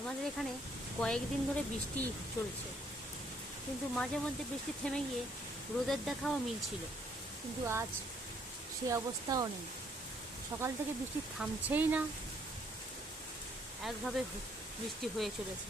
আমাদের এখানে কয়েকদিন ধরে বৃষ্টি চলছে। কিন্তু মাঝে মধ্যে বৃষ্টি থেমে গিয়ে রোদের দেখাও মিলছিল। কিন্তু আজ সে অবস্থাও নেই। সকাল থেকে বৃষ্টি থামছেই না। একভাবে বৃষ্টি হয়ে চলেছে।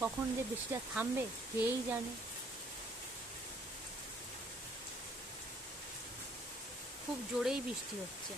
কখন যে বৃষ্টিটা থামবে, কেই জানে। খুব জোরেই বৃষ্টি হচ্ছে।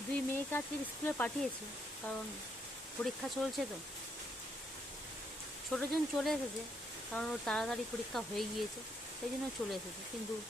দুই মেয়েকে আজকে স্কুলে পাঠিয়েছি, কারণ পরীক্ষা চলছে তো। ছোটোজন চলে এসেছে, কারণ ওর তাড়াতাড়ি পরীক্ষা হয়ে গিয়েছে, সেই জন্য চলে এসেছে, কিন্তু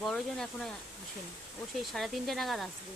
বড়জন এখনও আসেনি। ও সেই সাড়ে তিনটে নাগাদ আসবে।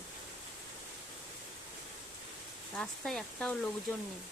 রাস্তায় একটাও লোকজন নেই।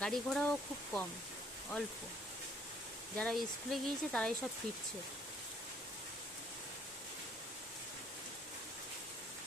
গাড়ি ঘোড়াও খুব কম, অল্প। যারা স্কুলে গিয়েছে তারাই সব ফিরছে।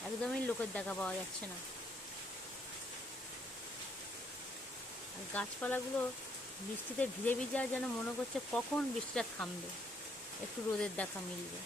একদমই লোকের দেখা পাওয়া যাচ্ছে না। আর গাছপালাগুলো বৃষ্টিতে ভিজে ভিজে যেন মনে করছে কখন বৃষ্টিটা থামবে। একটু রোদের দেখা মিলবে।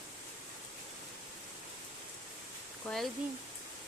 কয়েকদিন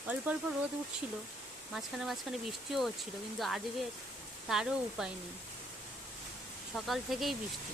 অল্প অল্প রোদ উঠছিল, মাঝখানে মাঝখানে বৃষ্টিও হচ্ছিল, কিন্তু আজকে তারও উপায় নেই। সকাল থেকেই বৃষ্টি।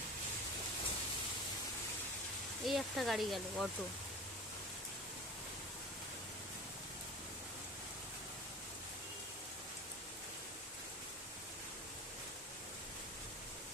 এই একটা গাড়ি গেল, অটো।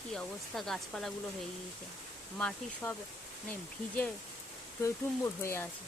কি অবস্থা গাছপালাগুলো হয়ে গিয়েছে। মাটি সব মানে ভিজে টইটুম্বুর হয়ে আছে।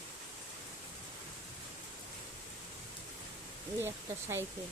এই একটা সাইকেল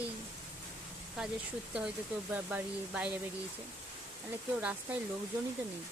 এই কাজের সূত্রে হয়তো কেউ বাড়িয়ে বাইরে বেরিয়েছে। তাহলে কেউ রাস্তায় লোকজনই তো নেই।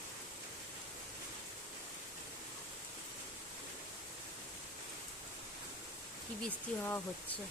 কি বৃষ্টি হওয়া হচ্ছে?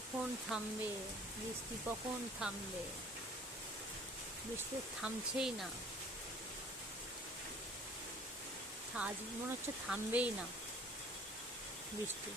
কখন থামবে? বৃষ্টি কখন থামবে? বৃষ্টি থামছেই না। আজ মনে হচ্ছে থামবেই না বৃষ্টি।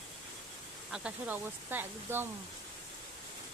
আকাশের অবস্থা একদম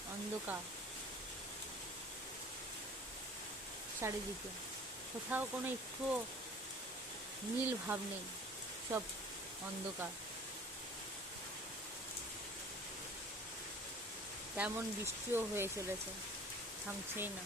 অন্ধকার। চারিদিকে কোথাও কোনো একটু নীল ভাব নেই, সব অন্ধকার। তেমন বৃষ্টিও হয়ে চলেছে। থামছেই না।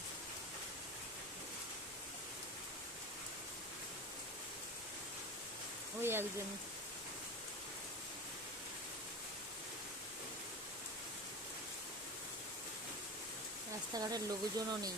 ওই একজন। রাস্তাঘাটের লোকজনও নেই।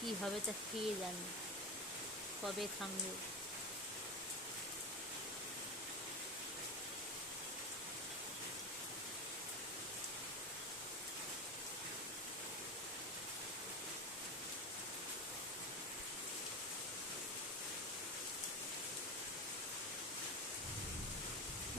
কি হবে তা কে জানে? কবে থামবে?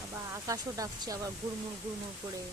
আবার আকাশও ডাকছে, আবার গুড়মুড় গুড়মুড় করে।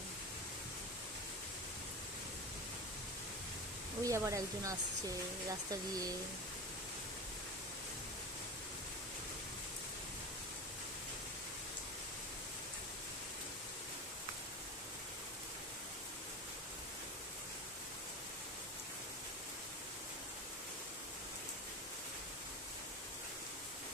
ওই আবার একজন আসছে রাস্তা দিয়ে।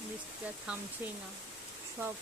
বৃষ্টিটা থামছেই না। সব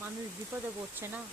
মানুষ বিপদে পড়ছে না?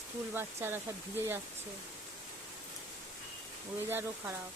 স্কুল বাচ্চারা সব ভিজে যাচ্ছে। ওয়েদারও খারাপ।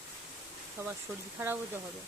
সবার শরীর খারাপও তো হবে।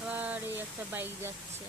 আবার এই একটা বাইক যাচ্ছে।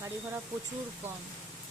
গাড়ি ঘোড়া প্রচুর কম।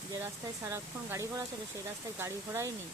যে রাস্তায় সারাক্ষণ গাড়ি ঘোড়া চলে, সেই রাস্তায় গাড়ি ঘোড়াই নেই।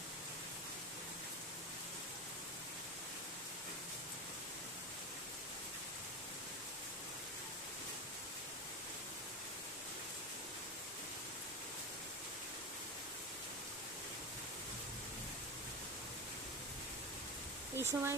এই সময়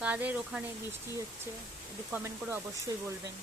কাদের ওখানে বৃষ্টি হচ্ছে, একটু কমেন্ট করে অবশ্যই বলবেন।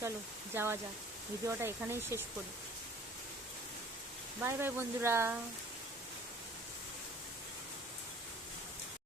চলো, যাওয়া যাক। ভিডিওটা এখানেই শেষ করি। বাই বাই বন্ধুরা।